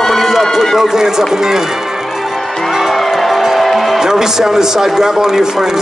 someone you love, put both hands up in the air. Now reach down to the side, grab onto your friends.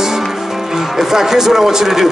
In fact, here's what I want you to do.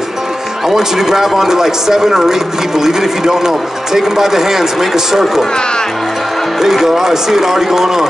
I want you to grab onto like seven or eight people, even if you don't know. Take them by the hands, make a circle. There you go. I see it already going on.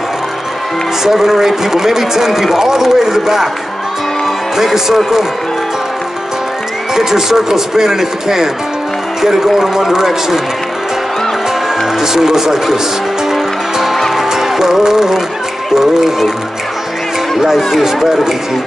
Seven or eight people, maybe ten people, all the way to the back. Make a circle. Get your circle spinning if you can. Get it going in one direction. This one goes like this. Whoa, whoa, life is better with you.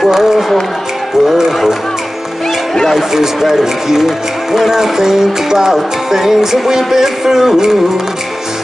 Whoa, whoa. Life is better with you when I think about the things that we've been through.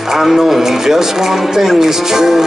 I know just one thing is true.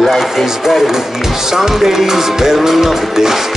Life is better with you. Some days are better than other days.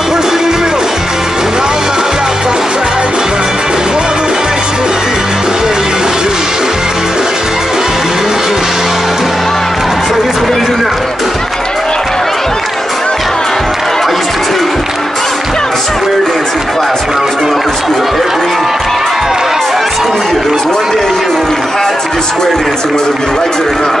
One day a year when we had to do square dancing, whether we liked it or not.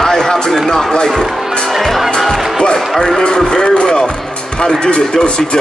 I happen to not like it, but I remember very well how to do the do-si-do.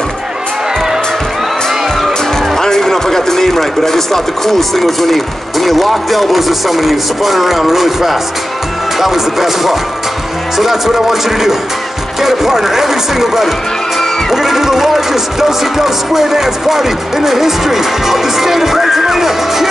I don't even know if I got the name right, but I just thought the coolest thing was when you when you locked elbows with someone, you spun around really fast. That was the best part. So that's what I want you to do. Get a partner, every single buddy. We're gonna do the largest do-si-do square dance party in the history of the state of Pennsylvania.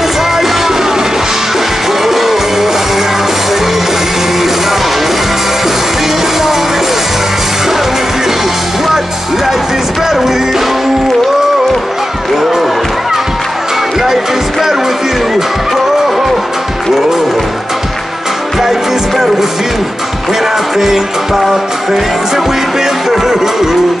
Think about the things that we've been through,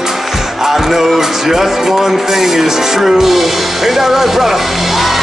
I know just one thing is true. Ain't that right, brother?